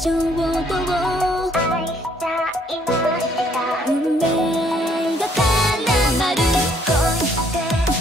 衝動愛しちゃいました運命が絡まる恋して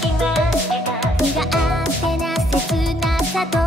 いました身があってな切なさと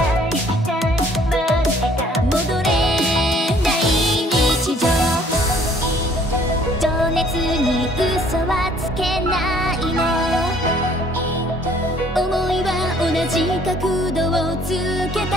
愛しちゃいました戻れない日常情熱に嘘はつけないの思いは同じ角度をつけた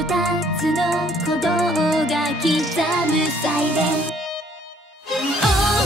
二つの鼓動が刻むサイレン。終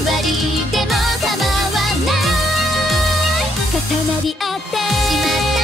わりでも構わない。重なり合ってしまった。